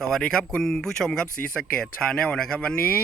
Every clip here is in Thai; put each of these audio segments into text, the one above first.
สวัสดีครับคุณผู้ชมครับสีสเกตชาแนลนะครับ วันนี้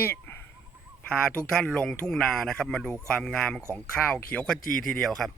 พาทุกท่านลงทุ่งนานะครับ มาดูความงามของข้าวเขียวขจีทีเดียวครับ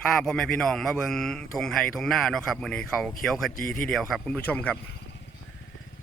พาพ่อแม่พี่น้องมาเบิงทงไฮทงหน้าเนาะครับมือนี้เขาเขียวขจีทีเดียวครับ คุณผู้ชมครับ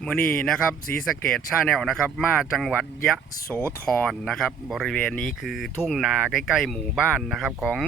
มือนี้นะครับสีสเกตชาแนลนะครับ มาจังหวัดยะโสธรนะครับ บริเวณนี้คือทุ่งนาใกล้ ๆ หมู่บ้านนะครับของ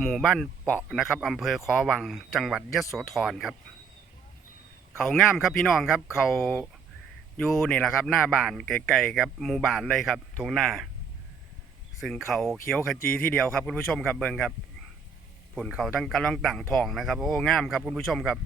หมู่บ้านเปาะนะครับอำเภอคอวังจังหวัดยะโสธรครับ เขาง่ามครับพี่น้องครับ เขาอยู่นี่แหละครับ หน้าบ้านไกลๆครับหมู่บ้านเลยครับตรงหน้า ซึ่งเขาเขียวขจีที่เดียวครับคุณผู้ชมครับเบิ้งครับผลเขาตั้งกำลังต่างทองนะครับ โอ้ง่ามครับคุณผู้ชมครับ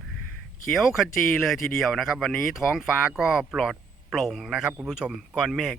เขียวขจีเลยทีเดียวนะครับ วันนี้ท้องฟ้าก็ปลอดโปร่งนะครับ คุณผู้ชมก้อนเมฆ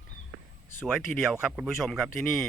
สวยทีเดียวครับคุณผู้ชมครับที่นี่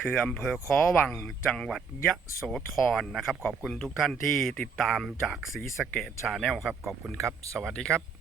คืออำเภอค้อวังจังหวัดยะโสธรนะครับ ขอบคุณทุกท่านที่ติดตามจากสีสะเกตชาแนลครับ ขอบคุณครับ สวัสดีครับ